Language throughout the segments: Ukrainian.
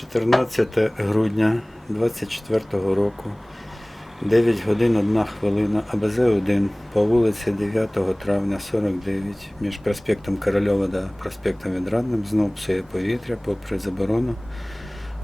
14 грудня 24 року, 9 годин 1 хвилина, АБЗ-1 по вулиці 9 травня 49 між проспектом Корольова та проспектом Відрадним знов псує повітря попри заборону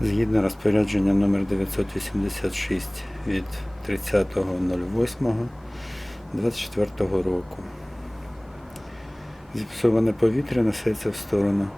згідно розпорядження номер 986 від 30.08.24 року. Зіпсоване повітря несеться в сторону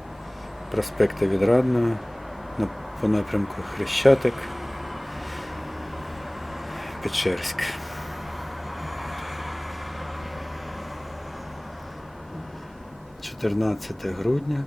проспекту Відрадного по напрямку Хрещатик, Печерськ. Чотирнадцяте грудня,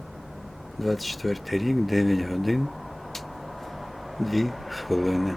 24 рік, 9 годин, 2 хвилини.